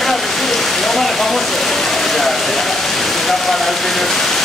claro, sí, no más famoso. Ya. Está para el